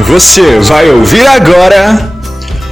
Você vai ouvir agora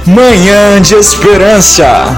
Manhã de Esperança.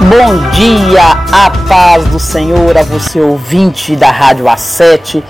Bom dia, a paz do Senhor a você ouvinte da Rádio A7.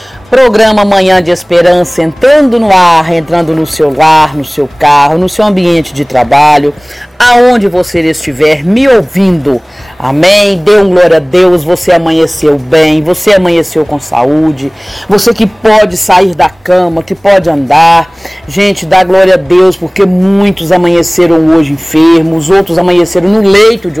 Programa Manhã de Esperança entrando no ar, entrando no seu lar, no seu carro, no seu ambiente de trabalho, aonde você estiver me ouvindo. Amém. Dê um glória a Deus. Você amanheceu bem, você amanheceu com saúde. Você que pode sair da cama, que pode andar. Gente, dá glória a Deus, porque muitos amanheceram hoje enfermos, outros amanheceram no leito de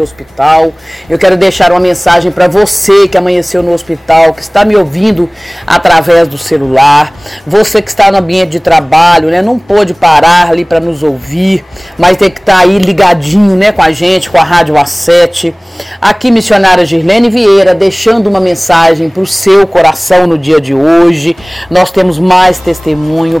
hospital. Eu quero deixar uma mensagem para você que amanheceu no hospital, que está me ouvindo através do celular. Você que está no ambiente de trabalho, né? Não pôde parar ali para nos ouvir, mas tem que estar tá aí ligadinho, né, com a gente, com a Rádio A7. Aqui, missionária Girlene Vieira, deixando uma mensagem para o seu coração no dia de hoje. Nós temos mais testemunho,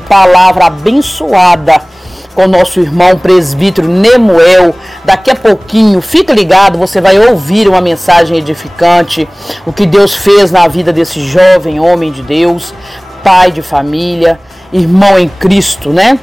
palavra abençoada com nosso irmão presbítero Nemuel. Daqui a pouquinho, fica ligado, você vai ouvir uma mensagem edificante, o que Deus fez na vida desse jovem homem de Deus, pai de família, irmão em Cristo, né?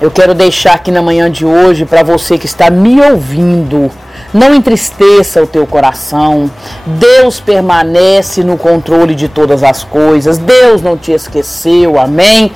Eu quero deixar aqui na manhã de hoje para você que está me ouvindo não entristeça o teu coração. Deus permanece no controle de todas as coisas. Deus não te esqueceu. Amém.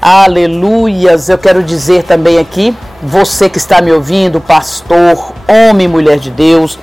Aleluias. Eu quero dizer também aqui, você que está me ouvindo, pastor, homem mulher de Deus,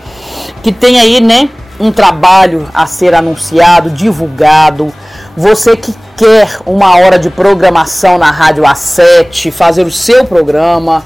que tem aí, né, um trabalho a ser anunciado, divulgado. Você que quer uma hora de programação na Rádio A7, fazer o seu programa,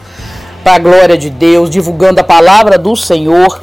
para a glória de Deus, divulgando a palavra do Senhor.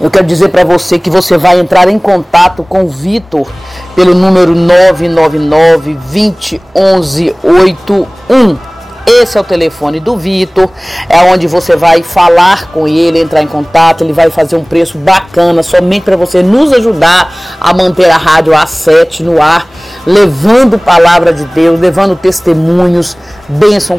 Eu quero dizer para você que você vai entrar em contato com o Vitor pelo número 999 20 11 81. Esse é o telefone do Vitor, é onde você vai falar com ele, entrar em contato, ele vai fazer um preço bacana somente para você nos ajudar a manter a rádio A7 no ar, levando palavra de Deus, levando testemunhos, bênção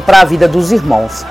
para a vida dos irmãos.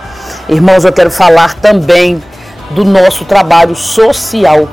Irmãos, eu quero falar também do nosso trabalho social.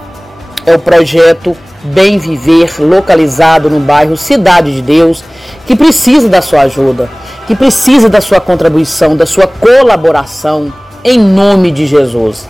É o projeto Bem Viver, localizado no bairro Cidade de Deus, que precisa da sua ajuda, que precisa da sua contribuição, da sua colaboração, em nome de Jesus.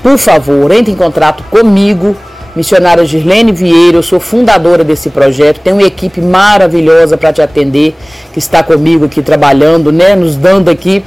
Por favor, entre em contato comigo, missionária Girlene Vieira, eu sou fundadora desse projeto, tenho uma equipe maravilhosa para te atender, que está comigo aqui trabalhando, né, nos dando aqui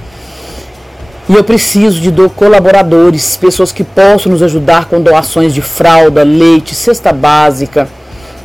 e eu preciso de colaboradores, pessoas que possam nos ajudar com doações de fralda, leite, cesta básica.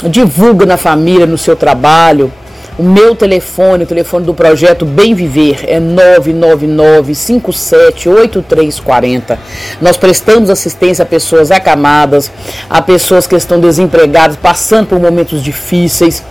Divulga na família, no seu trabalho. O meu telefone, o telefone do projeto Bem Viver é 999-578340. Nós prestamos assistência a pessoas acamadas, a pessoas que estão desempregadas, passando por momentos difíceis.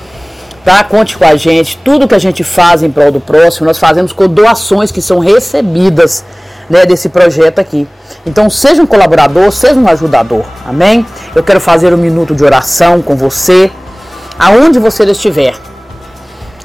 Tá? Conte com a gente. Tudo que a gente faz em prol do próximo, nós fazemos com doações que são recebidas né, desse projeto aqui. Então, seja um colaborador, seja um ajudador. Amém? Eu quero fazer um minuto de oração com você, aonde você estiver.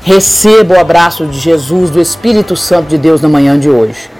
Receba o abraço de Jesus, do Espírito Santo de Deus na manhã de hoje.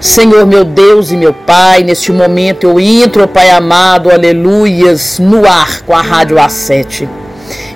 Senhor meu Deus e meu Pai, neste momento eu entro, Pai amado, aleluias, no ar com a Rádio A7.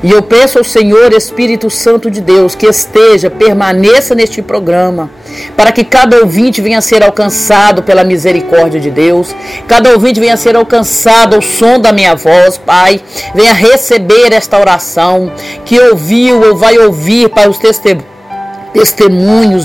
E eu peço ao Senhor Espírito Santo de Deus que esteja, permaneça neste programa, para que cada ouvinte venha a ser alcançado pela misericórdia de Deus, cada ouvinte venha a ser alcançado ao som da minha voz, Pai, venha receber esta oração que ouviu ou vai ouvir para os testemunhos,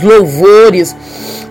louvores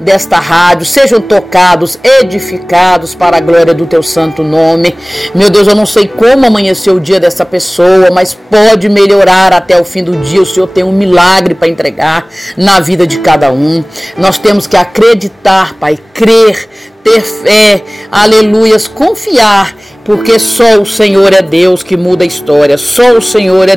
desta rádio sejam tocados, edificados para a glória do teu santo nome. Meu Deus, eu não sei como amanheceu o dia dessa pessoa, mas pode melhorar até o fim do dia. O Senhor tem um milagre para entregar na vida de cada um. Nós temos que acreditar, Pai, crer, ter fé, aleluias, confiar, porque só o Senhor é Deus que muda a história, só o Senhor é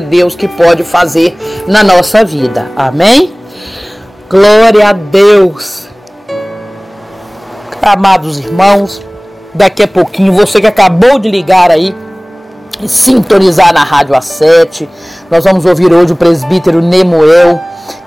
Deus que pode fazer na nossa vida. Amém? Glória a Deus. Amados irmãos, daqui a pouquinho, você que acabou de ligar aí e sintonizar na Rádio A7, nós vamos ouvir hoje o presbítero Nemoel,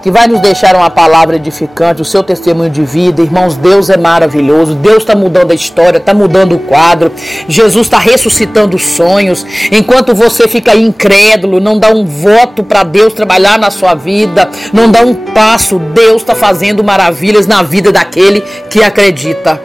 que vai nos deixar uma palavra edificante, o seu testemunho de vida. Irmãos, Deus é maravilhoso, Deus está mudando a história, está mudando o quadro, Jesus está ressuscitando sonhos. Enquanto você fica incrédulo, não dá um voto para Deus trabalhar na sua vida, não dá um passo, Deus está fazendo maravilhas na vida daquele que acredita.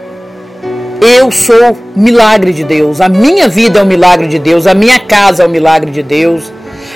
Eu sou milagre de Deus, a minha vida é um milagre de Deus, a minha casa é um milagre de Deus.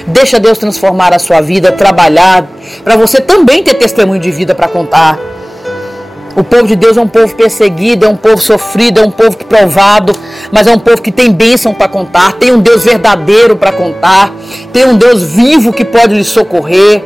Deixa Deus transformar a sua vida, trabalhar, para você também ter testemunho de vida para contar. O povo de Deus é um povo perseguido, é um povo sofrido, é um povo provado, mas é um povo que tem bênção para contar, tem um Deus verdadeiro para contar, tem um Deus vivo que pode lhe socorrer.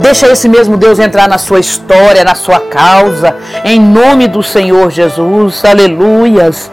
Deixa esse mesmo Deus entrar na sua história, na sua causa, em nome do Senhor Jesus. Aleluias.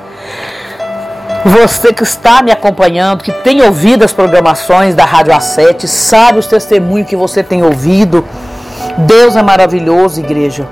Você que está me acompanhando, que tem ouvido as programações da Rádio A7, sabe os testemunhos que você tem ouvido. Deus é maravilhoso, igreja.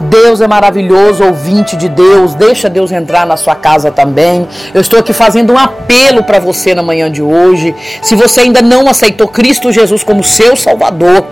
Deus é maravilhoso, ouvinte de Deus. Deixa Deus entrar na sua casa também. Eu estou aqui fazendo um apelo para você na manhã de hoje. Se você ainda não aceitou Cristo Jesus como seu Salvador,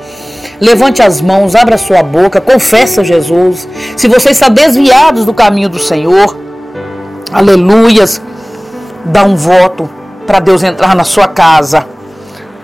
levante as mãos, abra sua boca, confessa Jesus. Se você está desviado do caminho do Senhor, aleluias dá um voto para Deus entrar na sua casa.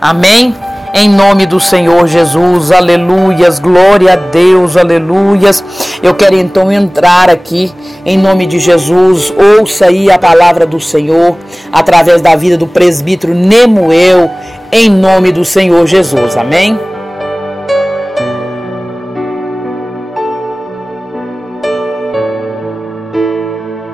Amém? Em nome do Senhor Jesus, aleluias, glória a Deus, aleluias. Eu quero então entrar aqui em nome de Jesus. Ouça aí a palavra do Senhor através da vida do presbítero Nemuel, em nome do Senhor Jesus. Amém?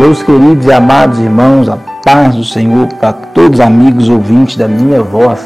Meus queridos e amados irmãos, a paz do Senhor para todos os amigos ouvintes da minha voz.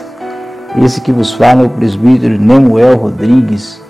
Esse que vos fala é o presbítero Nemuel Rodrigues,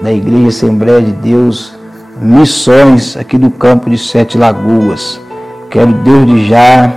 da Igreja Assembleia de Deus, Missões, aqui do campo de Sete Lagoas. Quero desde já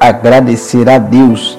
agradecer a Deus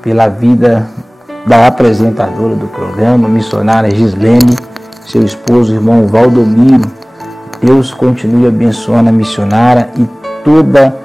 pela vida da apresentadora do programa, missionária Gislene, seu esposo, irmão Valdomiro. Deus continue abençoando a missionária e toda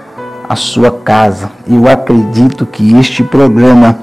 a sua casa. Eu acredito que este programa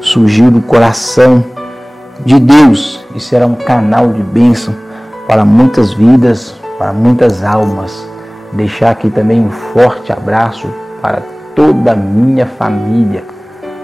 surgiu do coração de Deus e será um canal de bênção para muitas vidas, para muitas almas. Deixar aqui também um forte abraço para toda a minha família.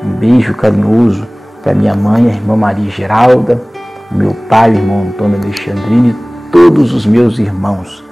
Um beijo carinhoso para minha mãe, a irmã Maria Geralda, meu pai, o irmão Antônio Alexandrine todos os meus irmãos.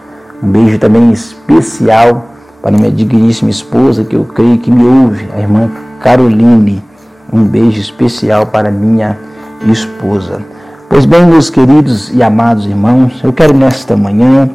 Um beijo também especial para minha digníssima esposa, que eu creio que me ouve, a irmã Caroline. Um beijo especial para minha esposa. Pois bem, meus queridos e amados irmãos, eu quero nesta manhã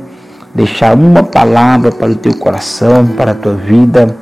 deixar uma palavra para o teu coração, para a tua vida,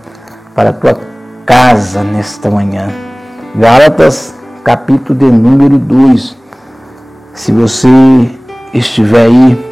para a tua casa nesta manhã. Gálatas, capítulo de número 2. Se você estiver aí,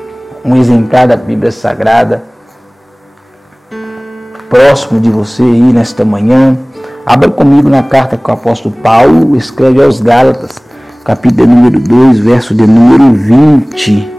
um exemplar da Bíblia Sagrada, próximo de você aí nesta manhã. Abra comigo na carta que o apóstolo Paulo escreve aos Gálatas, capítulo número 2, verso de número 20.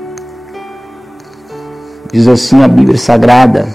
Diz assim a Bíblia Sagrada: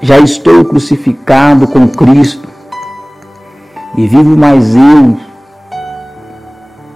Já estou crucificado com Cristo, e vivo mais eu.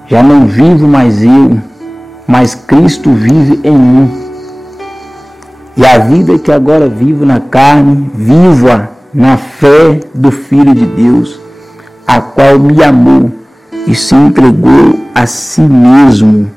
Já não vivo mais eu, mas Cristo vive em mim. E a vida que agora vivo na carne, viva na fé do Filho de Deus, a qual me amou e se entregou a si mesmo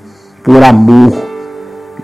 por amor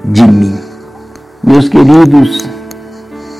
de mim. Meus queridos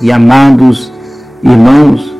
e amados irmãos,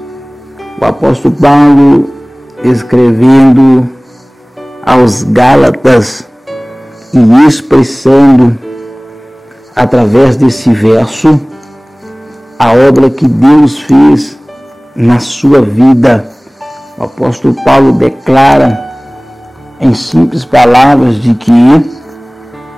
o apóstolo Paulo escrevendo aos Gálatas e expressando através desse verso a obra que Deus fez na sua vida. O apóstolo Paulo declara em simples palavras de que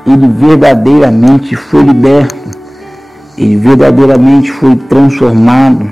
ele verdadeiramente foi liberto, ele verdadeiramente foi transformado,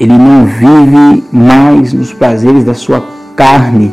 ele não vive mais nos prazeres da sua carne,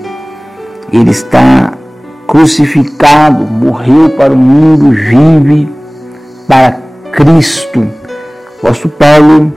ele está crucificado, morreu para o mundo, vive para Cristo. O apóstolo Paulo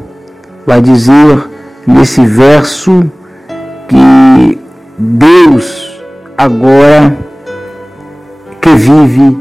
vai dizer nesse verso que Deus agora que vive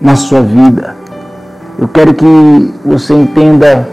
na sua vida. Eu quero que você entenda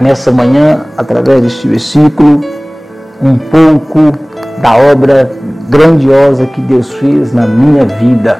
nessa manhã, através deste versículo, um pouco da obra grandiosa que Deus fez na minha vida.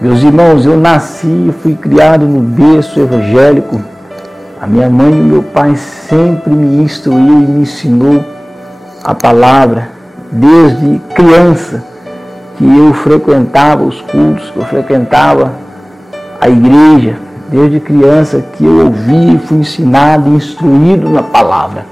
Meus irmãos, eu nasci e fui criado no berço evangélico. A minha mãe e meu pai sempre me instruiu e me ensinou a palavra desde criança que eu frequentava os cultos, que eu frequentava a igreja, desde criança que eu ouvi e fui ensinado, instruído na palavra.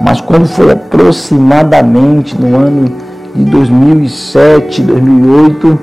Mas quando foi aproximadamente no ano de 2007, 2008,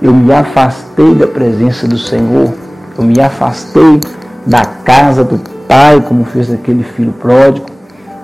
eu me afastei da presença do Senhor, eu me afastei da casa do Pai, como fez aquele filho pródigo.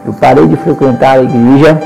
Eu parei de frequentar a igreja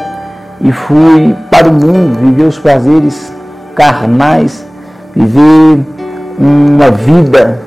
e fui para o mundo, viver os prazeres carnais, viver uma vida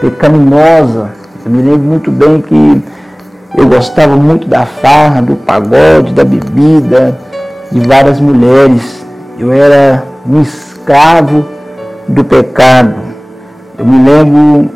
pecaminosa. Eu me lembro muito bem que eu gostava muito da farra, do pagode, da bebida, de várias mulheres. Eu era um escravo do pecado. Eu me lembro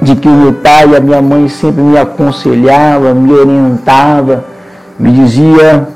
de que o meu pai e a minha mãe sempre me aconselhavam, me orientavam, me dizia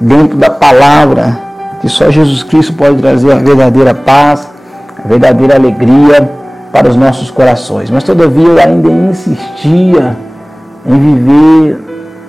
dentro da palavra que só Jesus Cristo pode trazer a verdadeira paz, a verdadeira alegria para os nossos corações. Mas todavia eu ainda insistia em viver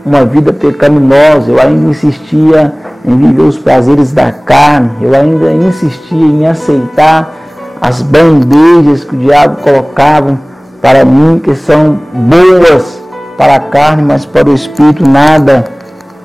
uma vida pecaminosa, eu ainda insistia em viver os prazeres da carne, eu ainda insistia em aceitar as bandejas que o diabo colocava para mim, que são boas para a carne, mas para o espírito nada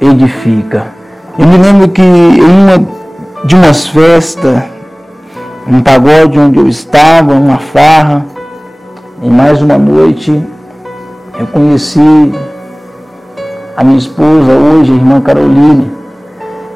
edifica. Eu me lembro que em uma de umas festas, um pagode onde eu estava, uma farra, em mais uma noite, eu conheci a minha esposa hoje, a irmã Caroline.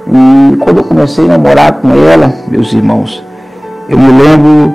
E quando eu comecei a namorar com ela, meus irmãos, eu me lembro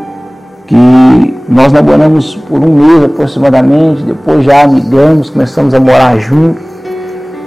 que nós namoramos por um mês aproximadamente, depois já amigamos, começamos a morar juntos.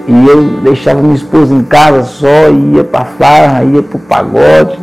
E eu deixava minha esposa em casa só, ia para farra, ia para o pagode.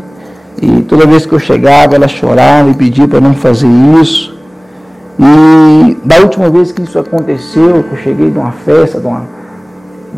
E toda vez que eu chegava, ela chorava e pedia para não fazer isso. E da última vez que isso aconteceu, que eu cheguei de uma festa, de, uma,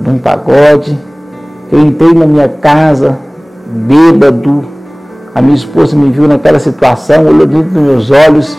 de um pagode, eu entrei na minha casa, bêbado. A minha esposa me viu naquela situação, olhou dentro dos meus olhos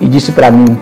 e disse para mim: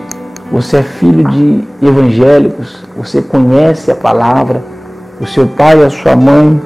Você é filho de evangélicos, você conhece a palavra o seu pai e a sua mãe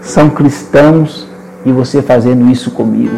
são cristãos e você fazendo isso comigo.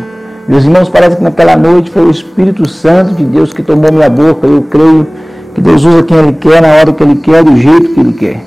Meus irmãos, parece que naquela noite foi o Espírito Santo de Deus que tomou minha boca. Eu creio que Deus usa quem Ele quer, na hora que Ele quer, do jeito que Ele quer.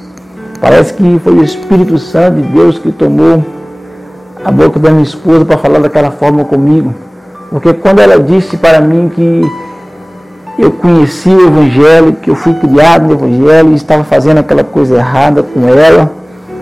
Parece que foi o Espírito Santo de Deus que tomou a boca da minha esposa para falar daquela forma comigo. Porque quando ela disse para mim que eu conheci o Evangelho, que eu fui criado no Evangelho e estava fazendo aquela coisa errada com ela,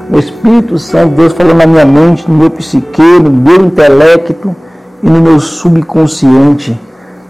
o Espírito Santo, Deus falou na minha mente, no meu psique, no meu intelecto e no meu subconsciente.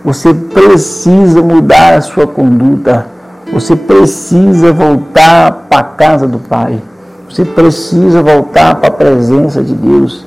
Você precisa mudar a sua conduta. Você precisa voltar para a casa do Pai. Você precisa voltar para a presença de Deus.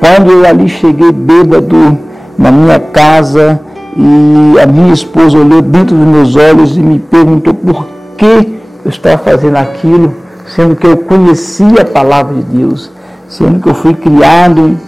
Quando eu ali cheguei bêbado na minha casa e a minha esposa olhou dentro dos meus olhos e me perguntou por que eu estava fazendo aquilo sendo que eu conhecia a palavra de Deus, sendo que eu fui criado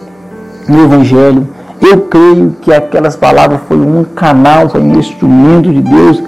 no Evangelho. Eu creio que aquelas palavras foram um canal, foi um instrumento de Deus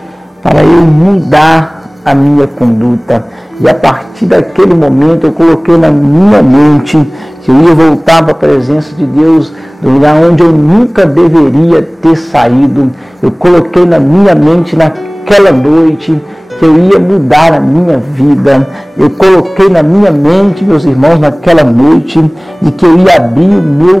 para eu mudar a minha conduta. E a partir daquele momento eu coloquei na minha mente que eu ia voltar para a presença de Deus, do lugar onde eu nunca deveria ter saído. Eu coloquei na minha mente naquela noite que eu ia mudar a minha vida. Eu coloquei na minha mente, meus irmãos, naquela noite, de que eu ia abrir o meu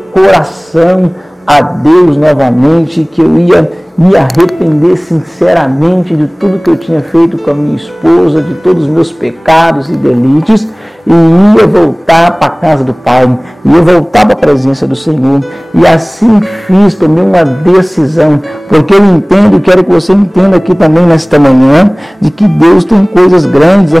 coração a Deus novamente, que eu ia me arrepender sinceramente de tudo que eu tinha feito com a minha esposa, de todos os meus pecados e delitos. E ia voltar para a casa do Pai, ia voltar para a presença do Senhor. E assim fiz, tomei uma decisão, porque eu entendo, quero que você entenda aqui também nesta manhã, de que Deus tem coisas grandes a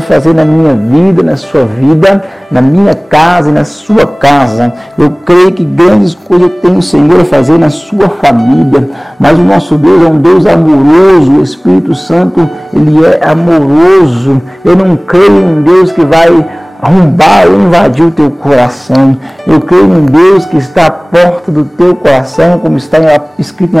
fazer na minha vida, na sua vida, na minha casa e na sua casa. Eu creio que grandes coisas tem o Senhor a fazer na sua família, mas o nosso Deus é um Deus amoroso, o Espírito Santo, ele é amoroso. Eu não creio em um Deus que vai arrombar ou invadir o teu coração. Eu creio em Deus que está à porta do teu coração, como está escrito em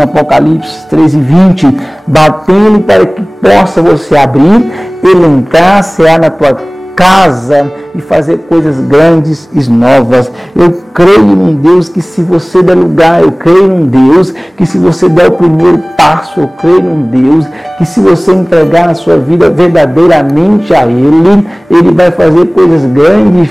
Apocalipse 13, 20, batendo para que possa você abrir, ele entrar, cear na tua casa e fazer coisas grandes e novas. Eu creio num Deus que se você der lugar, eu creio num Deus que se você der o primeiro passo, eu creio num Deus que se você entregar a sua vida verdadeiramente a Ele, Ele vai fazer coisas grandes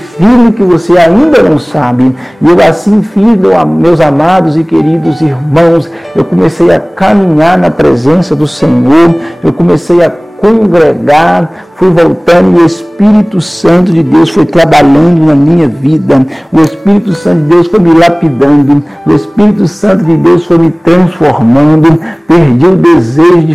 firmes que você ainda não sabe. E eu assim fiz, meus amados e queridos irmãos, eu comecei a caminhar na presença do Senhor, eu comecei a congregar, fui voltando e o Espírito Santo de Deus foi trabalhando na minha vida. O Espírito Santo de Deus foi me lapidando. O Espírito Santo de Deus foi me transformando. Perdi o desejo de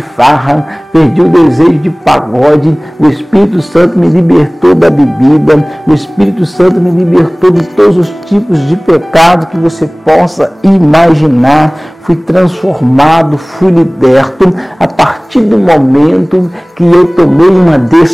farra, perdi o desejo de pagode. O Espírito Santo me libertou da bebida. O Espírito Santo me libertou de todos os tipos de pecado que você possa imaginar fui transformado, fui liberto a partir do momento que eu tomei uma decisão.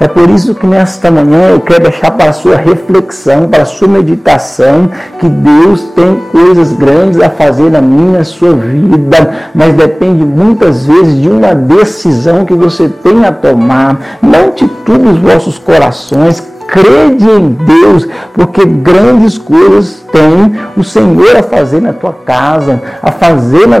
É por isso que nesta manhã eu quero deixar para a sua reflexão, para a sua meditação, que Deus tem coisas grandes a fazer na minha, na sua vida, mas depende muitas vezes de uma decisão que você tem a tomar. Não titube os vossos corações, crede em Deus, porque grandes coisas tem o Senhor a fazer na tua casa, a fazer na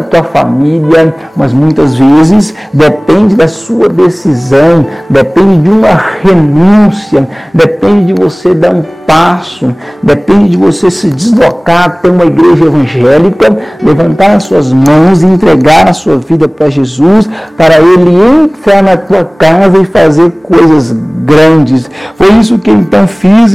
tua família, mas muitas vezes depende da sua decisão, depende de uma renúncia, depende de você dar um passo, depende de você se deslocar até uma igreja evangélica, levantar as suas mãos e entregar a sua vida para Jesus, para Ele entrar na tua casa e fazer coisas grandes. Foi isso que então fiz,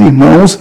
irmãos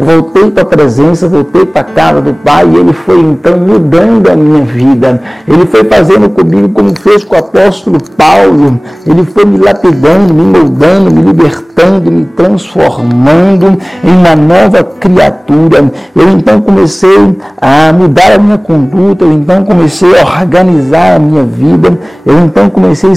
Voltei para a presença, voltei para a casa do Pai e Ele foi então mudando a minha vida. Ele foi fazendo comigo como fez com o apóstolo Paulo. Ele foi me lapidando, me moldando, me libertando, me transformando em uma nova criatura. Eu então comecei a mudar a minha conduta, eu então comecei a organizar a minha vida, eu então comecei a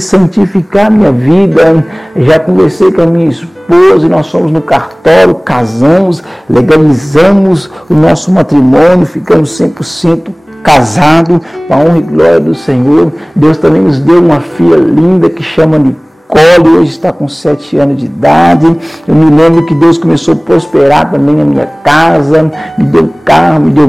santificar a minha vida. Já conversei com a minha esposa esposa e nós fomos no cartório, casamos, legalizamos o nosso matrimônio, ficamos 100% casados, com a honra e glória do Senhor. Deus também nos deu uma filha linda que chama Nicole, hoje está com sete anos de idade. Eu me lembro que Deus começou a prosperar também a minha casa, me deu carro, me deu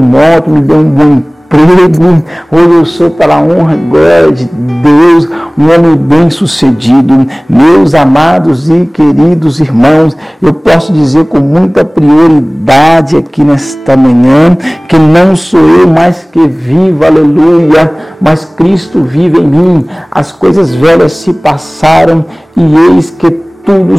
moto, me deu um bom emprego. Hoje eu sou, para a honra e glória de Deus, um homem bem sucedido. Meus amados e queridos irmãos, eu posso dizer com muita prioridade aqui nesta manhã que não sou eu mais que vivo, aleluia, mas Cristo vive em mim. As coisas velhas se passaram e eis que tudo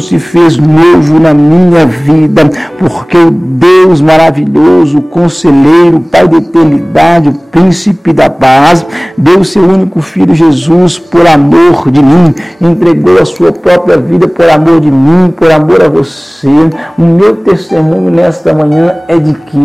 se fez novo na minha vida, porque o Deus maravilhoso, conselheiro, Pai da eternidade, príncipe da paz, deu seu único filho Jesus por amor de mim, entregou a sua própria vida por amor de mim, por amor a você. O meu testemunho nesta manhã é de que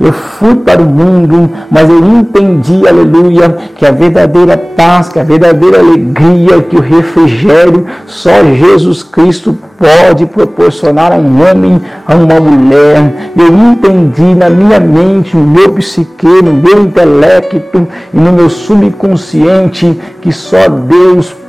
eu fui para o mundo, mas eu entendi, aleluia, que a verdadeira paz, que a verdadeira alegria, que o refrigério, só Jesus Cristo Cristo pode proporcionar a um homem, a uma mulher. Eu entendi na minha mente, no meu psique, no meu intelecto e no meu subconsciente que só Deus pode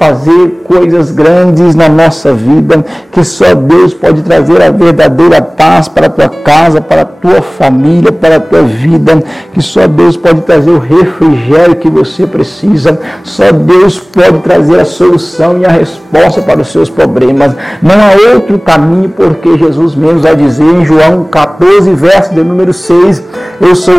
fazer coisas grandes na nossa vida, que só Deus pode trazer a verdadeira paz para a tua casa, para a tua família, para a tua vida, que só Deus pode trazer o refrigério que você precisa, só Deus pode trazer a solução e a resposta para os seus problemas. Não há outro caminho, porque Jesus mesmo vai dizer em João 14, verso de número 6, eu sou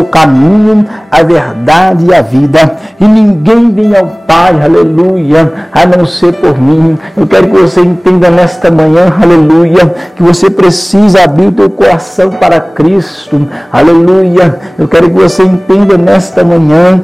o caminho, a verdade e a vida, e ninguém vem ao Pai, aleluia, aleluia, a não ser por mim. Eu quero que você entenda nesta manhã, aleluia, que você precisa abrir o teu coração para Cristo, aleluia. Eu quero que você entenda nesta manhã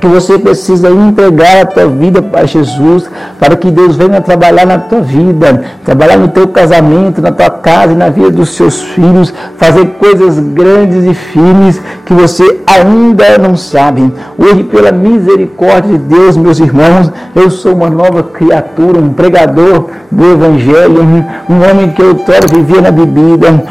que você precisa entregar a tua vida para Jesus, para que Deus venha trabalhar na tua vida, trabalhar no teu casamento, na tua casa e na vida dos seus filhos, fazer coisas grandes e firmes que você ainda não sabe. Hoje, pela misericórdia de Deus, meus irmãos, eu sou uma nova criatura, um pregador do Evangelho, um homem que outrora vivia na bebida,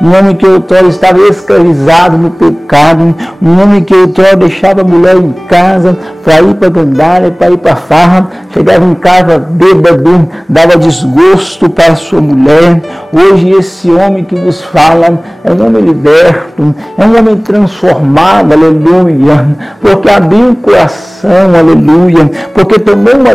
um homem que outrora estava escravizado no pecado, um homem que outrora deixava a mulher em casa, para ir para a gandália, para ir para farra, chegava em casa bêbado, dava desgosto para sua mulher. Hoje esse homem que vos fala é um homem liberto, é um homem transformado, aleluia, porque abriu o coração, aleluia, porque tomou uma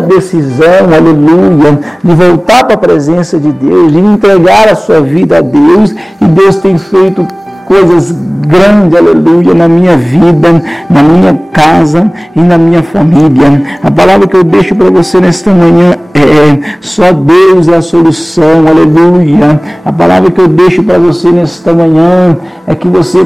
decisão, aleluia, de voltar para a presença de Deus, de entregar a sua vida a Deus, e Deus tem feito coisas grandes, aleluia, na minha vida, na minha casa e na minha família. A palavra que eu deixo para você nesta manhã é: só Deus é a solução, aleluia. A palavra que eu deixo para você nesta manhã é que você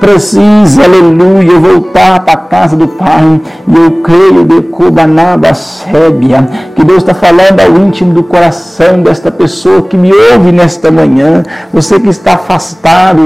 precisa, aleluia, voltar para a casa do Pai. E eu creio de Kubanaba Sébia, que Deus está falando ao íntimo do coração desta pessoa que me ouve nesta manhã. Você que está afastado,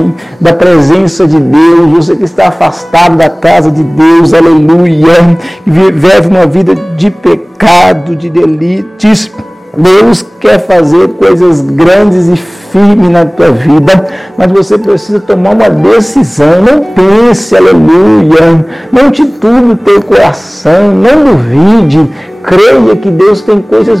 da presença de Deus, você que está afastado da casa de Deus, aleluia, vive uma vida de pecado, de delitos. Deus quer fazer coisas grandes e firme na tua vida, mas você precisa tomar uma decisão. Não pense, aleluia, não titube o teu coração, não duvide. Creia que Deus tem coisas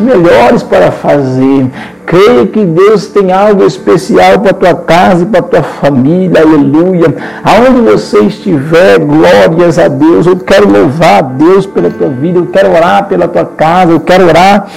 melhores para fazer. Creia que Deus tem algo especial para a tua casa e para a tua família, aleluia. Aonde você estiver, glórias a Deus. Eu quero louvar a Deus pela tua vida, eu quero orar pela tua casa, eu quero orar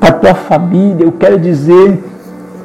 para a tua família. Eu quero dizer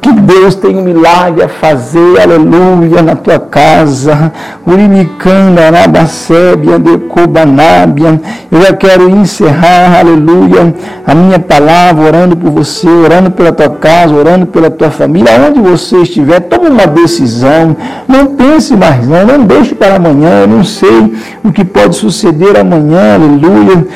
que Deus tem um milagre a fazer, aleluia, na tua casa. Urimicanda, Arabacébia, Decobanábia. Eu já quero encerrar, aleluia, a minha palavra, orando por você, orando pela tua casa, orando pela tua família. Onde você estiver, tome uma decisão. Não pense mais, não. Não deixe para amanhã. Eu não sei o que pode suceder amanhã, aleluia.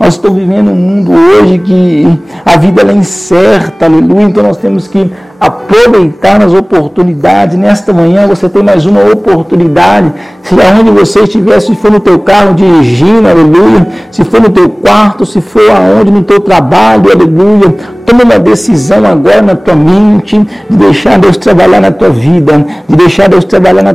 Nós estamos vivendo um mundo hoje que a vida é incerta, aleluia. Então nós temos que aproveitar as oportunidades. Nesta manhã você tem mais uma oportunidade. Se aonde você estiver, se for no teu carro dirigindo, aleluia, se for no teu quarto, se for aonde no teu trabalho, aleluia, Toma uma decisão agora na tua mente de deixar Deus trabalhar na tua vida, de deixar Deus trabalhar na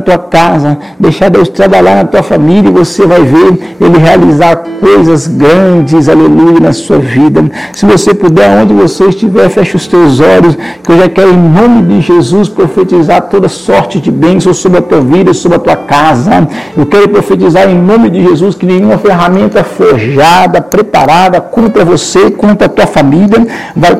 tua casa, deixar Deus trabalhar na tua família e você vai ver Ele realizar coisas grandes, aleluia, na sua vida. Se você puder, onde você estiver, feche os teus olhos, que eu já quero, em nome de Jesus, profetizar toda sorte de bênçãos sobre a tua vida, sobre a tua casa. Eu quero profetizar em nome de Jesus que nenhuma ferramenta forjada, preparada contra você, contra a tua família, vai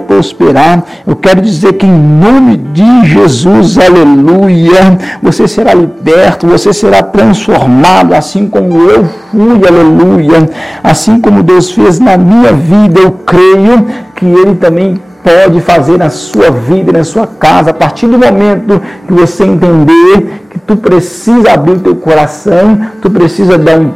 prosperar. Eu quero dizer que em nome de Jesus, aleluia, você será liberto, você será transformado, assim como eu fui, aleluia. Assim como Deus fez na minha vida, eu creio que Ele também pode fazer na sua vida, na sua casa, a partir do momento que você entender que tu precisa abrir o teu coração, tu precisa dar um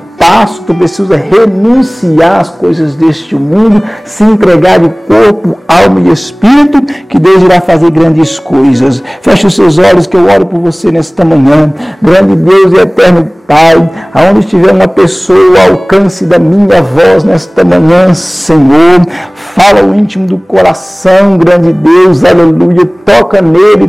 passo, tu precisa renunciar às coisas deste mundo, se entregar de corpo, alma e espírito, que Deus irá fazer grandes coisas. Feche os seus olhos que eu oro por você nesta manhã. Grande Deus e eterno Pai, aonde estiver uma pessoa alcance da minha voz nesta manhã, Senhor, fala o íntimo do coração, grande Deus, aleluia, toca nele,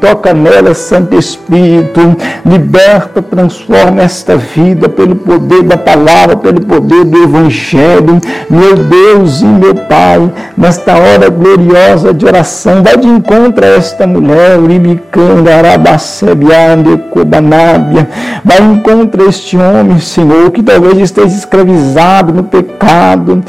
toca nela, Santo Espírito, liberta, transforma esta vida pelo poder da palavra, pelo poder do Evangelho, meu Deus e meu Pai, nesta hora gloriosa de oração, vai de encontro a esta mulher, Urimicanda, Arabacebiande, Cobanábia, vai encontro a este homem, Senhor, que talvez esteja escravizado no pecado,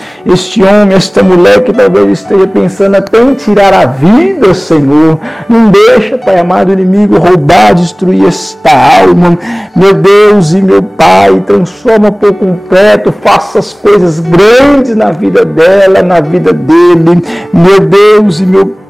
este homem, esta mulher que talvez esteja pensando até em tirar a vida, Senhor. Não deixa, Pai amado, o inimigo roubar, destruir esta alma. Meu Deus e meu Pai, transforma por completo, faça as coisas grandes na vida dela, na vida dele. Meu Deus e meu Pai,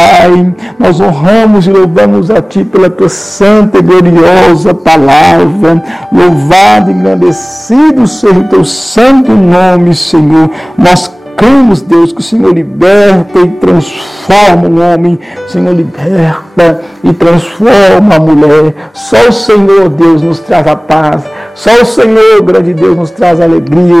nós honramos e louvamos a Ti pela Tua santa e gloriosa palavra. Louvado e engrandecido seja o Teu santo nome, Senhor. Nós cremos, Deus, que o Senhor liberta e transforma o homem, o Senhor liberta e transforma a mulher. Só o Senhor, Deus, nos traz a paz. Só o Senhor, grande Deus, nos traz alegria e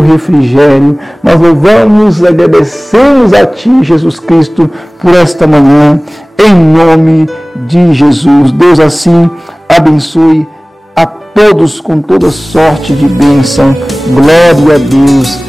refrigério. Nós louvamos e agradecemos a Ti, Jesus Cristo, por esta manhã, em nome de Jesus. Deus assim abençoe a todos com toda sorte de bênção. Glória a Deus.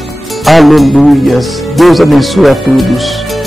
Aleluias. Deus abençoe a todos.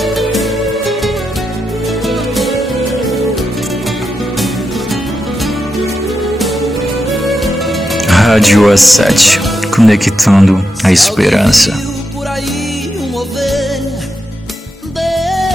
Rádio A7, conectando a esperança. Por aí uma ovelha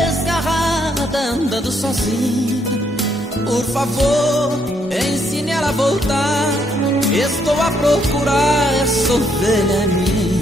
desgarrada andando sozinha. Por favor, ensine ela a voltar. Estou a procurar essa ovelha minha.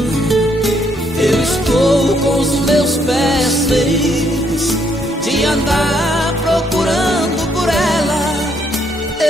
Eu estou com os meus pés feridos de andar procurando por ela.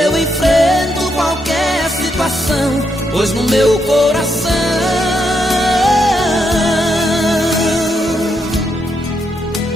Eu enfrento situação, pois no meu coração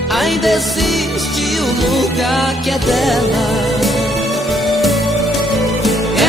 ainda existe o lugar que é dela.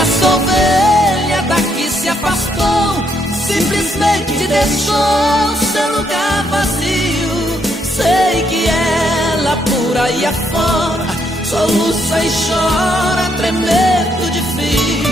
Essa ovelha daqui se afastou, simplesmente deixou seu lugar vazio. Sei que ela por aí afora soluça e chora, tremendo de frio.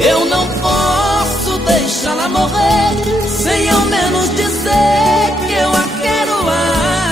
Eu não posso deixá-la morrer sem ao menos dizer que eu a quero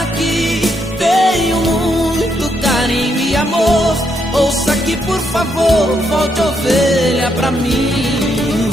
aqui. Tenho muito carinho e amor. Ouça aqui, por favor, volte ovelha pra mim.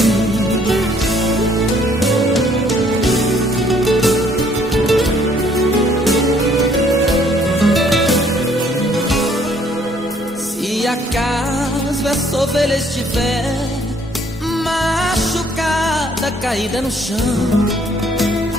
Se acaso essa ovelha estiver caída no chão,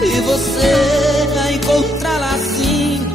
e você a encontrá-la assim,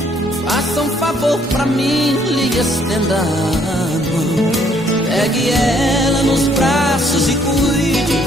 faça um favor pra mim, lhe estenda a mão. Pegue ela nos braços e cuide.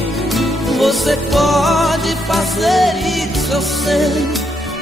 Você pode fazer isso, eu sei.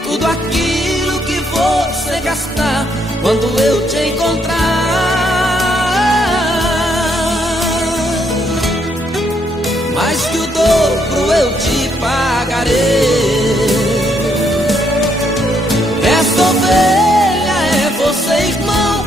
Tudo aquilo que você gastar quando eu te encontrar. Mais que o dobro eu te pagarei. Essa ovelha é você, irmão,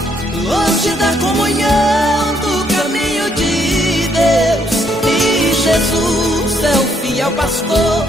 longe da comunhão do caminho de Deus. E Jesus é o fiel pastor,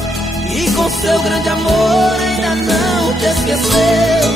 e com seu grande amor ainda não te esqueceu.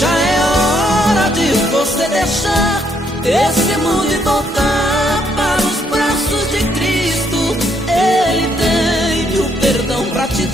Já é hora de você deixar esse mundo e voltar para os braços de Cristo.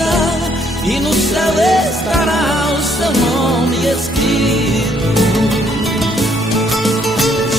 Dar, e no céu estará o seu nome escrito.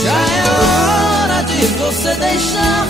Já é hora de você deixar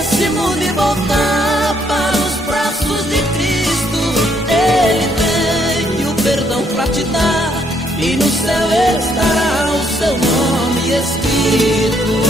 esse mundo e voltar para os braços de Cristo. Ele tem o perdão pra te dar, e no céu estará o seu nome escrito.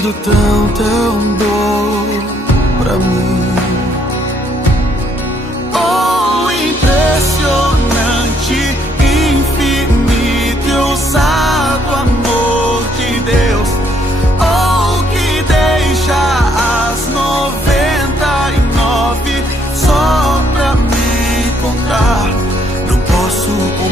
Sido tão, tão bom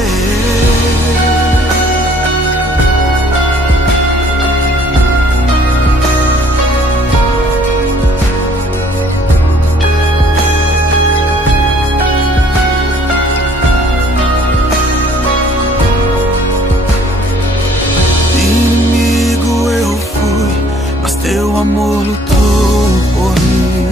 Yeah.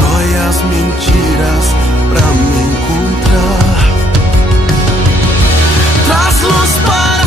destrói as mentiras pra me encontrar. Traz luz para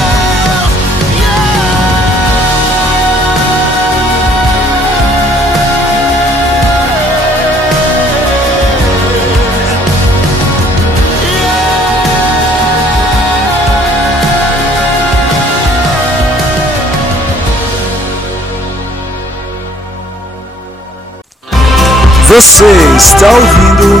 Você está ouvindo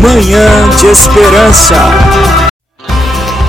Manhã de Esperança.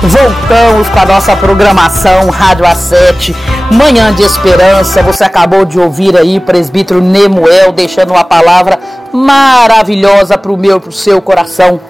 Voltamos com a nossa programação Rádio A7, Manhã de Esperança. Você acabou de ouvir aí presbítero Nemuel deixando uma palavra maravilhosa para o meu, para o seu coração.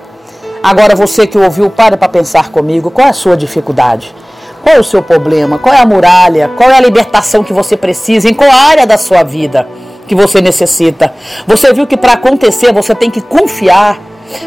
Agora você que ouviu, para para pensar comigo, qual é a sua dificuldade? Qual é o seu problema? Qual é a muralha? Qual é a libertação que você precisa? Em qual área da sua vida que você necessita? Você viu que para acontecer você tem que confiar,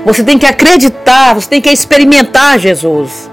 você tem que acreditar, você tem que experimentar Jesus.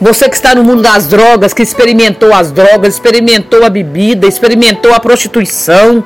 Você que está no mundo das drogas, que experimentou as drogas, experimentou a bebida, experimentou a prostituição.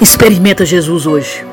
Experimenta Jesus hoje.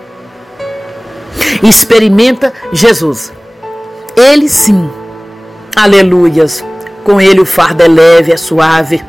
Experimenta Jesus. Ele sim. Aleluias. Com ele o fardo é leve, é suave.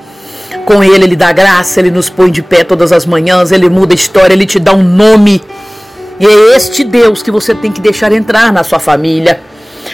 Com ele ele dá graça, ele nos põe de pé todas as manhãs, ele muda a história, ele te dá um nome. E é este Deus que você tem que deixar entrar na sua família.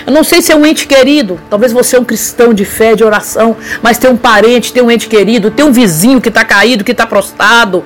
Eu não sei se é um ente querido, talvez você é um cristão de fé, de oração, mas tem um parente, tem um ente querido, tem um vizinho que está caído, que está prostrado.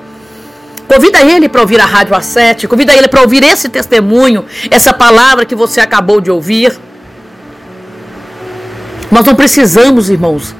Convida ele para ouvir a Rádio A7, convida ele para ouvir esse testemunho, essa palavra que você acabou de ouvir. Nós não precisamos, irmãos,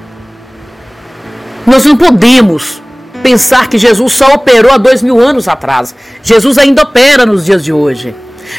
nós não podemos pensar que Jesus só operou há dois mil anos atrás. Jesus ainda opera nos dias de hoje.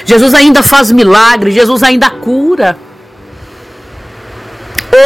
Jesus ainda faz milagres, Jesus ainda cura.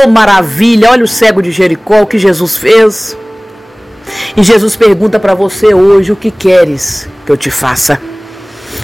Oh maravilha, olha o cego de Jericó, o que Jesus fez. E Jesus pergunta para você hoje: o que queres que eu te faça?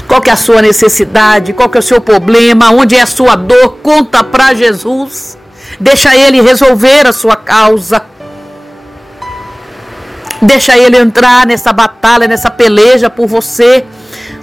Qual que é a sua necessidade? Qual que é o seu problema? Onde é a sua dor? Conta para Jesus. Deixa ele resolver a sua causa. Deixa ele entrar nessa batalha, nessa peleja por você.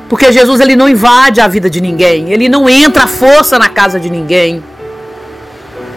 Porque Jesus ele não invade a vida de ninguém, ele não entra à força na casa de ninguém.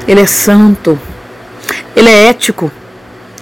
Ele é santo, ele é ético,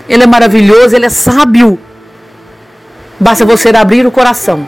ele é maravilhoso, ele é sábio. Basta você abrir o coração.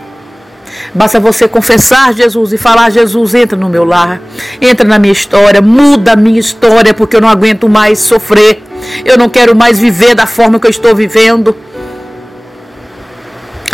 Basta você confessar Jesus e falar: Jesus, entra no meu lar, entra na minha história, muda a minha história, porque eu não aguento mais sofrer, eu não quero mais viver da forma que eu estou vivendo.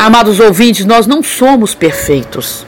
Amados ouvintes, nós não somos perfeitos.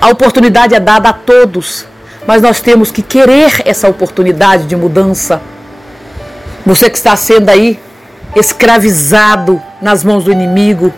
A oportunidade é dada a todos, mas nós temos que querer essa oportunidade de mudança. Você que está sendo aí escravizado nas mãos do inimigo.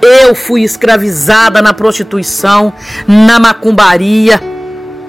Eu fui escravizada na prostituição, na macumbaria,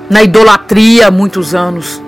na idolatria há muitos anos.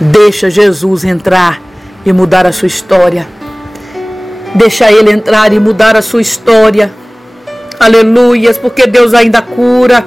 Deixa Jesus entrar e mudar a sua história. Deixa Ele entrar e mudar a sua história. Aleluias, porque Deus ainda cura.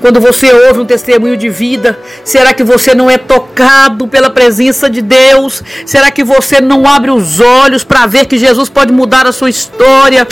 Quando você ouve um testemunho de vida, será que você não é tocado pela presença de Deus? Será que você não abre os olhos para ver que Jesus pode mudar a sua história,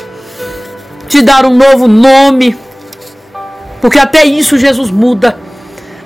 te dar um novo nome? Porque até isso Jesus muda.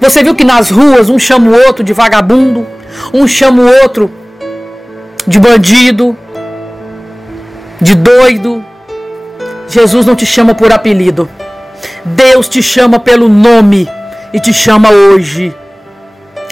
Você viu que nas ruas um chama o outro de vagabundo, um chama o outro de bandido, de doido. Jesus não te chama por apelido. Deus te chama pelo nome e te chama hoje.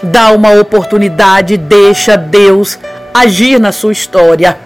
Dá uma oportunidade, deixa Deus agir na sua história.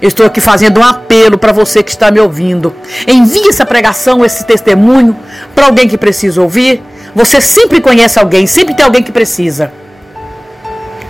estou aqui fazendo um apelo para você que está me ouvindo. Envie essa pregação, esse testemunho para alguém que precisa ouvir. Você sempre conhece alguém, sempre tem alguém que precisa.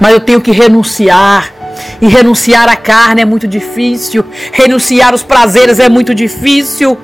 Mas eu tenho que renunciar e renunciar à carne é muito difícil, renunciar aos prazeres é muito difícil.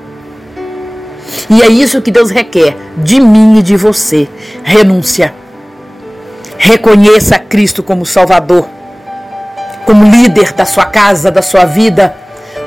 E é isso que Deus requer de mim e de você: renúncia. Reconheça Cristo como Salvador, como líder da sua casa, da sua vida.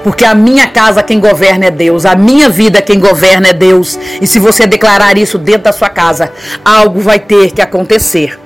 Porque a minha casa quem governa é Deus, a minha vida quem governa é Deus. E se você declarar isso dentro da sua casa, algo vai ter que acontecer.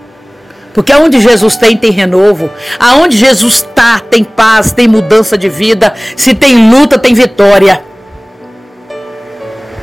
Porque aonde Jesus tem, tem renovo. Aonde Jesus está, tem paz, tem mudança de vida. Se tem luta, tem vitória.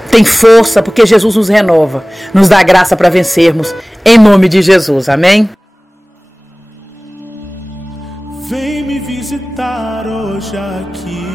Tem força, porque Jesus nos renova, nos dá graça para vencermos. Em nome de Jesus, amém? Vem me visitar hoje aqui.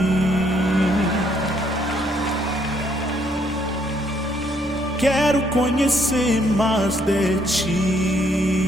Quero conhecer mais de ti.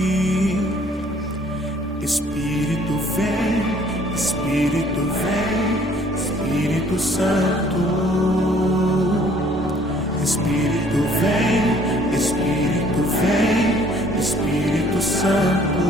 Espírito vem, Espírito vem, Espírito Santo. Espírito vem, Espírito vem, Espírito Santo.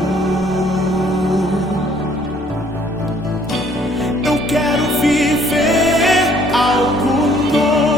Eu quero viver algo novo.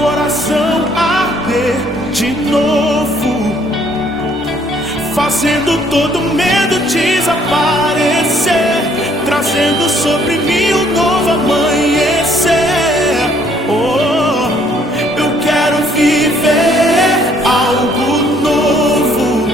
coração arder de novo, fazendo todo medo desaparecer, trazendo sobre mim um novo amanhecer. Oh, eu quero viver algo novo.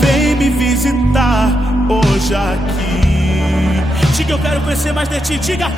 Vem me visitar hoje aqui. Diga, eu quero conhecer mais de ti. Diga,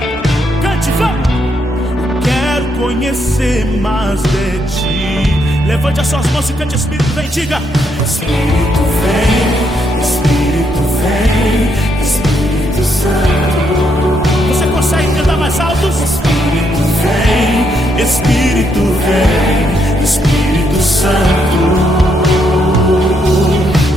cante, vamos. Quero conhecer mais de ti. Levante as suas mãos e cante, Espírito vem, diga. Espírito vem, Espírito vem, Espírito Santo. Você consegue cantar mais alto? Espírito vem, Espírito vem, Espírito Santo.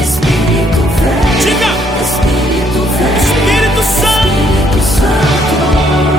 Espírito vem. Diga. Espírito vem. Espírito Santo. Espírito Santo.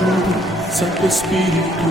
Santo Espírito,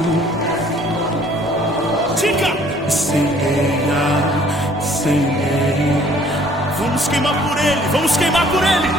diga, incendeia, incendeia. Vamos queimar por ele, vamos queimar por ele.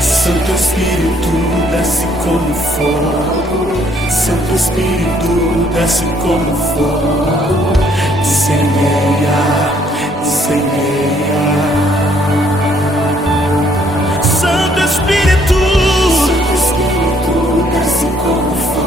Santo Espírito desce como fogo, Santo Espírito desce como fogo, incendeia, incendeia.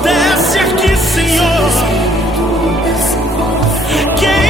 Desce aqui, Senhor. Queima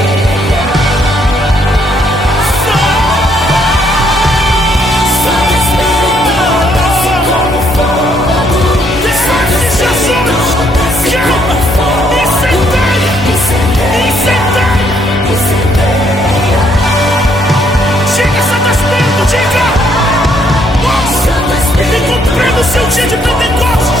dia de Pentecostes.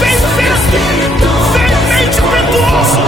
Vem festa, vem mente impetuosa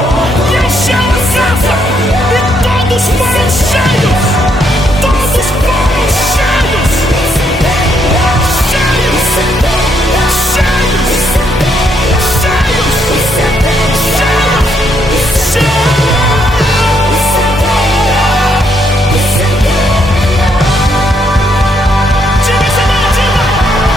e encheu a casa e todos foram cheios.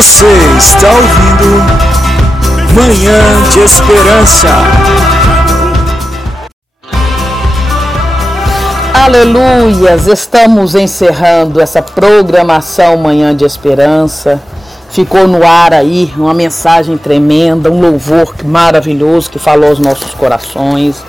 Você está ouvindo Manhã de Esperança. Aleluias! Estamos encerrando essa programação Manhã de Esperança. Ficou no ar aí uma mensagem tremenda, um louvor maravilhoso que falou aos nossos corações.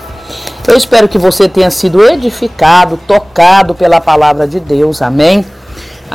Eu espero que você tenha sido edificado, tocado pela palavra de Deus. Amém?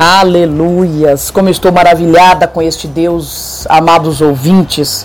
Aleluias! Como estou maravilhada com este Deus, amados ouvintes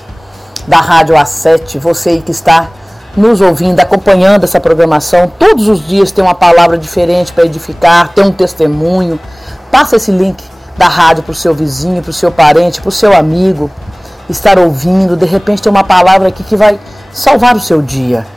da Rádio A7, você que está nos ouvindo, acompanhando essa programação. Todos os dias tem uma palavra diferente para edificar, tem um testemunho. Passa esse link da rádio para o seu vizinho, para o seu parente, para o seu amigo estar ouvindo. De repente tem uma palavra aqui que vai salvar o seu dia,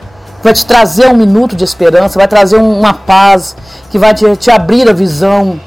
vai te trazer um minuto de esperança, vai trazer uma paz, que vai te, te abrir a visão.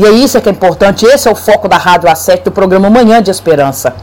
E é isso que é importante. Esse é o foco da Rádio A7 do programa Manhã de Esperança.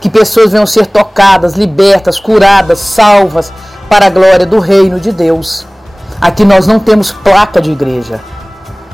Que pessoas venham ser tocadas, libertas, curadas, salvas para a glória do reino de Deus. Aqui nós não temos placa de igreja,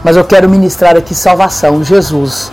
mas eu quero ministrar aqui salvação, Jesus.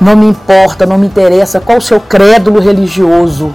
Não me importa, não me interessa qual o seu crédulo religioso,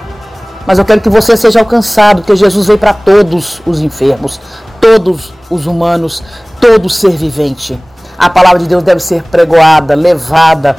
mas eu quero que você seja alcançado, porque Jesus veio para todos os enfermos, todos os humanos, todo ser vivente. A palavra de Deus deve ser pregoada, levada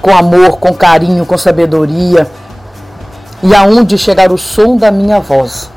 com amor, com carinho, com sabedoria. E aonde chegar o som da minha voz,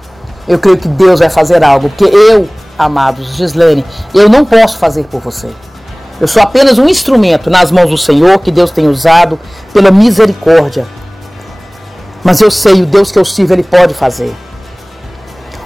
eu creio que Deus vai fazer algo, porque eu, amados, Gislene, eu não posso fazer por você. Eu sou apenas um instrumento nas mãos do Senhor que Deus tem usado pela misericórdia. Mas eu sei, o Deus que eu sirvo, Ele pode fazer.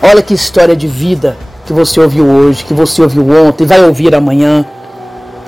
Olha que história de vida que você ouviu hoje, que você ouviu ontem, vai ouvir amanhã.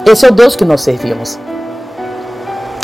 Esse é o Deus que nós servimos.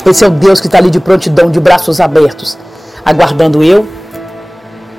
Esse é o Deus que está ali de prontidão, de braços abertos, aguardando eu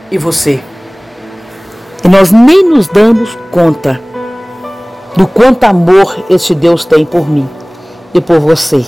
e você. E nós nem nos damos conta do quanto amor este Deus tem por mim e por você.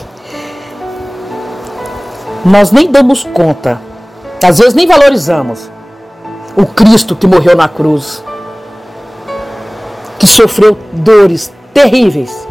Nós nem damos conta, às vezes nem valorizamos o Cristo que morreu na cruz, que sofreu dores terríveis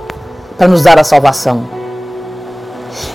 para nos dar a salvação.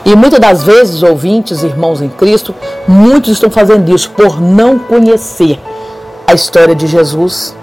E muitas das vezes, ouvintes, irmãos em Cristo, muitos estão fazendo isso por não conhecer a história de Jesus.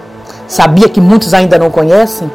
Sabia que muitos ainda não conhecem?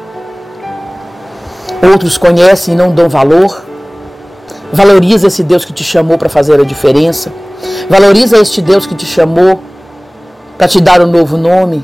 Outros conhecem e não dão valor. Valoriza esse Deus que te chamou para fazer a diferença. Valoriza este Deus que te chamou para te dar um novo nome.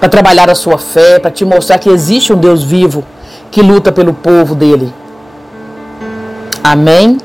Para trabalhar a sua fé, para te mostrar que existe um Deus vivo que luta pelo povo dele. Amém?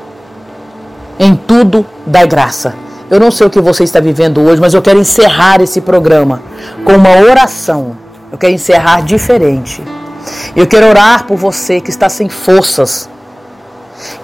Em tudo dai graça. Eu não sei o que você está vivendo hoje, mas eu quero encerrar esse programa com uma oração. Eu quero encerrar diferente. Eu quero orar por você que está sem forças,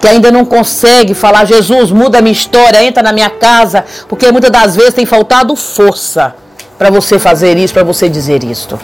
que ainda não consegue falar, Jesus, muda a minha história, entra na minha casa, porque muitas das vezes tem faltado força para você fazer isso, para você dizer isto.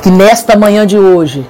Que nesta manhã de hoje,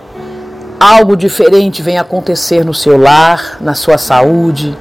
algo diferente venha acontecer no seu lar, na sua saúde.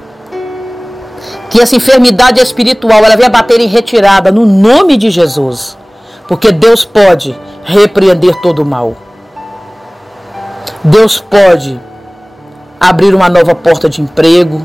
Que essa enfermidade espiritual ela venha bater em retirada no nome de Jesus. Porque Deus pode repreender todo o mal. Deus pode abrir uma nova porta de emprego.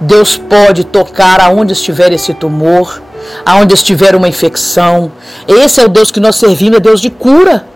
Deus pode tocar aonde estiver esse tumor, aonde estiver uma infecção. Esse é o Deus que nós servimos, é Deus de cura.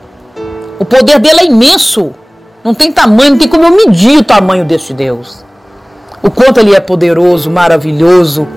O poder dele é imenso. Não tem tamanho, não tem como eu medir o tamanho deste Deus. O quanto ele é poderoso, maravilhoso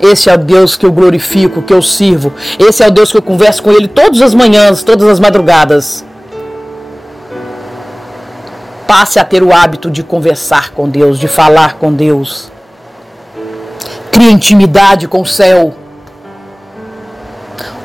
esse é o Deus que eu glorifico, que eu sirvo. Esse é o Deus que eu converso com Ele todas as manhãs, todas as madrugadas. Passe a ter o hábito de conversar com Deus, de falar com Deus. Crie intimidade com o céu.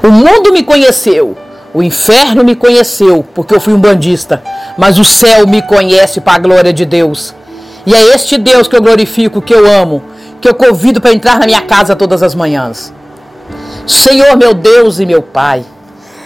O mundo me conheceu, o inferno me conheceu, porque eu fui um bandista, mas o céu me conhece para a glória de Deus. E é este Deus que eu glorifico, que eu amo, que eu convido para entrar na minha casa todas as manhãs. Senhor, meu Deus e meu Pai.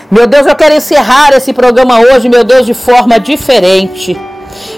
Meu Deus, eu quero encerrar esse programa hoje, meu Deus, de forma diferente.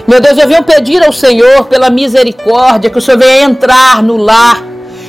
Meu Deus, eu venho pedir ao Senhor, pela misericórdia, que o Senhor venha entrar no lar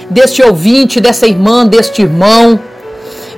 deste ouvinte, dessa irmã, deste irmão.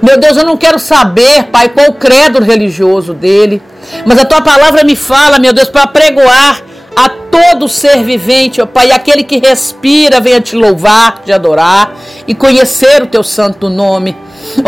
Meu Deus, eu não quero saber, Pai, qual o credo religioso dele, mas a tua palavra me fala, meu Deus, para pregoar a todo ser vivente, ó Pai, aquele que respira, venha te louvar, te adorar e conhecer o teu santo nome.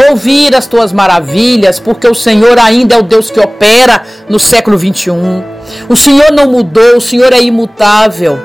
Ouvir as tuas maravilhas, porque o Senhor ainda é o Deus que opera no século 21. O Senhor não mudou, o Senhor é imutável.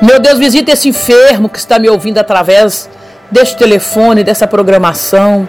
Meu Deus, visita esse enfermo que está me ouvindo através deste telefone, dessa programação.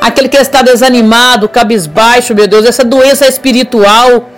Aquele que está desanimado, cabisbaixo, meu Deus, essa doença espiritual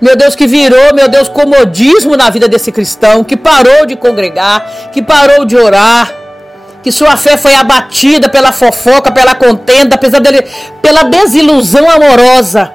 meu Deus, que virou, meu Deus, comodismo na vida desse cristão, que parou de congregar, que parou de orar, que sua fé foi abatida pela fofoca, pela contenda, apesar dele, pela desilusão amorosa.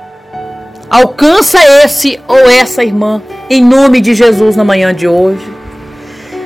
Alcança esse ou essa irmã, em nome de Jesus, na manhã de hoje.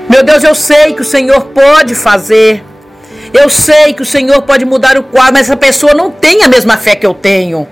Meu Deus, eu sei que o Senhor pode fazer. Eu sei que o Senhor pode mudar o quadro, mas essa pessoa não tem a mesma fé que eu tenho.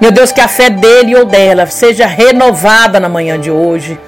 Meu Deus, que a fé dele ou dela seja renovada na manhã de hoje.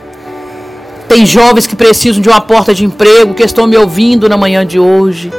Tem jovens que precisam de uma porta de emprego, que estão me ouvindo na manhã de hoje.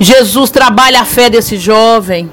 Jesus trabalha a fé desse jovem.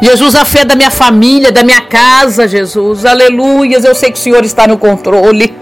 Jesus, a fé da minha família, da minha casa, Jesus. Aleluias. Eu sei que o Senhor está no controle.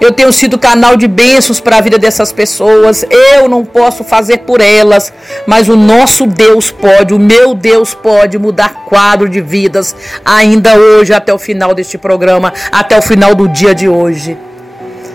Eu tenho sido canal de bênçãos para a vida dessas pessoas. Eu não posso fazer por elas, mas o nosso Deus pode, o meu Deus pode mudar quadro de vidas ainda hoje, até o final deste programa, até o final do dia de hoje.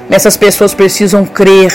Essas pessoas precisam crer.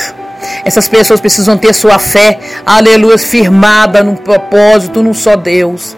Essas pessoas precisam ter sua fé, aleluia, firmada num propósito, num só Deus.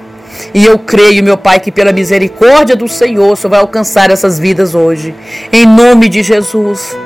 E eu creio, meu Pai, que pela misericórdia do Senhor, o Senhor vai alcançar essas vidas hoje. Em nome de Jesus.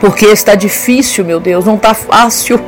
Porque está difícil, meu Deus, não está fácil.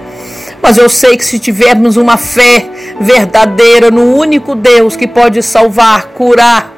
Mas eu sei que se tivermos uma fé verdadeira no único Deus que pode salvar, curar,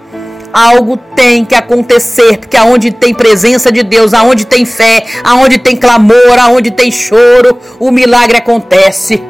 algo tem que acontecer, porque aonde tem presença de Deus, aonde tem fé, aonde tem clamor, aonde tem choro, o milagre acontece.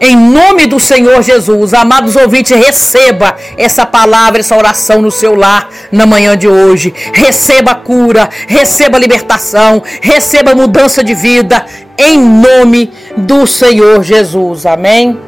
Em nome do Senhor Jesus, amados ouvintes, receba essa palavra, essa oração no seu lar na manhã de hoje. Receba cura, receba libertação, receba mudança de vida, em nome do Senhor Jesus. Amém.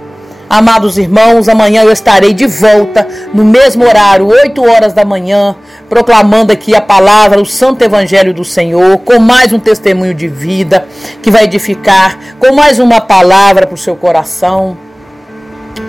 Amados irmãos, amanhã eu estarei de volta no mesmo horário, 8 horas da manhã, proclamando aqui a palavra, o Santo Evangelho do Senhor, com mais um testemunho de vida que vai edificar, com mais uma palavra para o seu coração.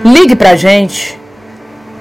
Ligue para a gente.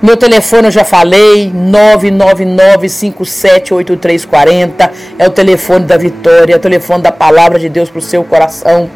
Meu telefone eu já falei, 999578340. É o telefone da vitória, é o telefone da palavra de Deus para o seu coração.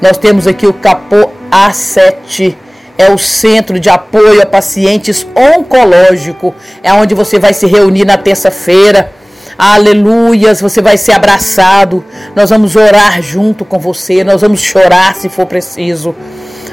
Nós temos aqui o Capô A7 é o centro de apoio a pacientes oncológico. É onde você vai se reunir na terça-feira. Aleluias, você vai ser abraçado. Nós vamos orar junto com você, nós vamos chorar se for preciso.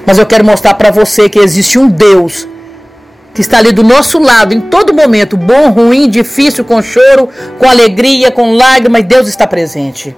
Mas eu quero mostrar para você que existe um Deus que está ali do nosso lado em todo momento, bom, ruim, difícil, com choro, com alegria, com lágrimas, Deus está presente.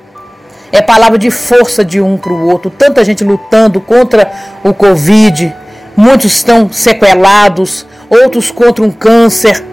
É palavra de força de um para o outro. Tanta gente lutando contra o Covid, Muitos estão sequelados, outros contra um câncer.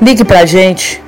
Ligue para a gente.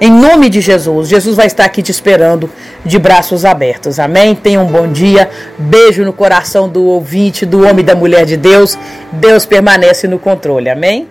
Em nome de Jesus, Jesus vai estar aqui te esperando de braços abertos. Amém? Tenha um bom dia. Beijo no coração do ouvinte, do homem e da mulher de Deus. Deus permanece no controle. Amém?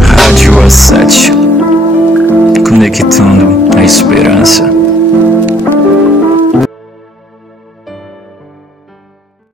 Rádio Assédio esperança.